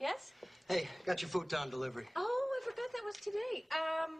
Yes? Hey, got your futon delivery. Oh, I forgot that was today. Um,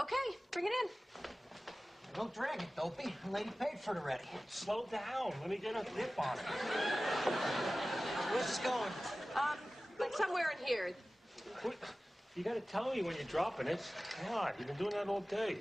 okay, bring it in. Don't drag it, Dopey. The lady paid for it already. Slow down. Let me get a grip on it. Where's this going? Um, like somewhere in here. What? You gotta tell me when you're dropping it. Come on, you've been doing that all day.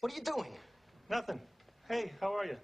What are you doing? Nothing. Hey, how are you?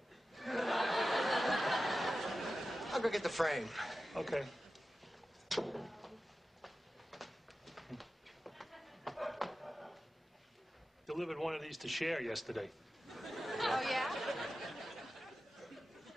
I'll go get the frame. Okay. Delivered one of these to Cher yesterday. Oh, yeah?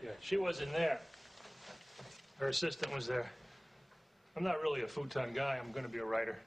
Yeah, she wasn't there. Her assistant was there. I'm not really a futon guy. I'm going to be a writer.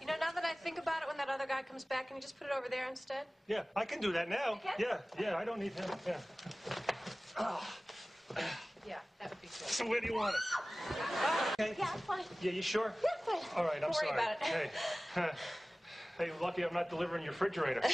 You know, now that I think about it, when that other guy comes back, can you just put it over there instead? Yeah, I can do that now. Yeah, yeah, I don't need him. Yeah. Yeah, that would be good. So where do you want it? Uh, okay. Yeah, I'm fine. Yeah, you sure? Yeah, fine. All right, I'm Don't worry sorry. about it. Hey, hey, lucky I'm not delivering your refrigerator.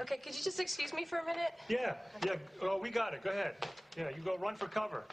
Okay, could you just excuse me for a minute? yeah, yeah. Oh, we got it. Go ahead. Yeah, you go run for cover.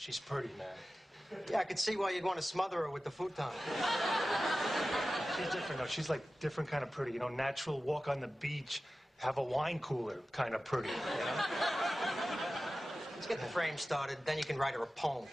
She's pretty, man. Yeah, I could see why you'd want to smother her with the futon. She's different though. She's like different kind of pretty. You know, natural. Walk on the beach. Have a wine cooler kind of pretty. You know? Let's get the frame started, then you can write her a poem.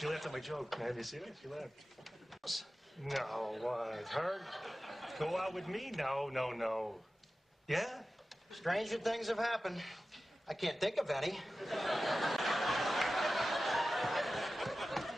She laughed at my joke, man. You see that? She laughed. No, what? Her? Go out with me? No, no, no. Yeah? Stranger things have happened. I can't think of any.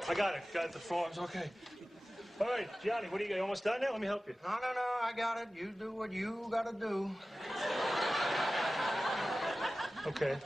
I got it. Got the forms. Okay. All right, Johnny, what do you got? You almost done now? Let me help you. No, no, no, I got it. You do what you gotta do. Okay.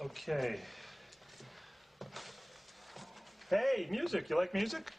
Okay. Hey, music. You like music?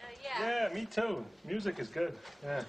Uh, yeah. Yeah, me too. Music is good. Yeah.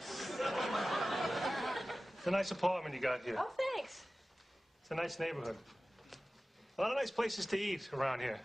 It's a nice apartment you got here. Oh, thanks. It's a nice neighborhood. A lot of nice places to eat around here.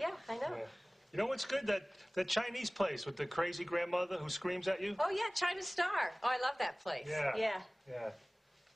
Yeah, I know. Yeah. You know what's good? That that Chinese place with the crazy grandmother who screams at you. Oh, yeah, China Star. Oh, I love that place. Yeah. Yeah. Yeah.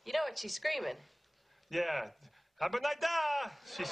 You know what she's screaming? Yeah. Habanada! She's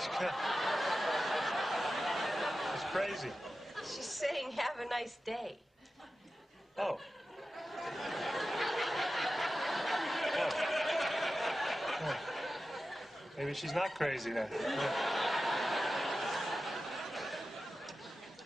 She's crazy. She's saying, have a nice day. Oh. Oh. Oh. Maybe she's not crazy then.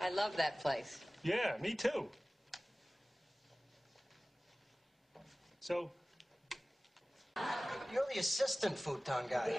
I love that place. Yeah, me too. So, You're the assistant futon guy.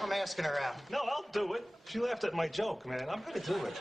I'm asking her out. no, I'll do it. She laughed at my joke, man. I'm gonna do it.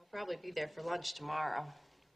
I'll probably be there for lunch tomorrow.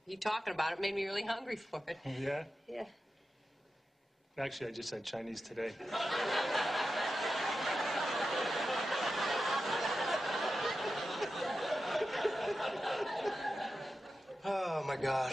You talking about it made me really hungry for it. Yeah? Yeah. Actually, I just had Chinese today. Oh, my God.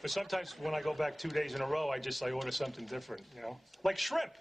But sometimes when I go back two days in a row, I just I order something different, you know, like shrimp.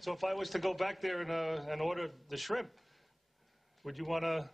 so if I was to go back there and uh, and order the shrimp, would you want to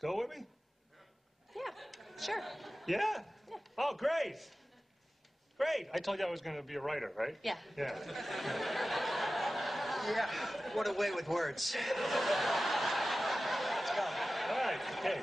go with me? Yeah, sure. Yeah. yeah? Oh, great. Great. I told you I was going to be a writer, right? Yeah. Yeah. Yeah, what a way with words. Let's go. All right. Okay.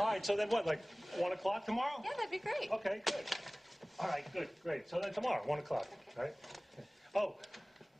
All right. So then what? Like one o'clock tomorrow? Yeah, that'd be great. Okay, good. All right, good, great. So then tomorrow, one o'clock, all right? Oh,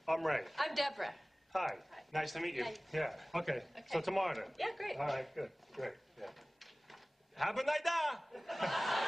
I'm Ray. I'm Deborah. Hi, nice to meet you. Yeah, okay. So tomorrow then? Yeah, great. All right, good, great, yeah. Have a night!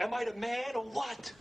Am I the man or what?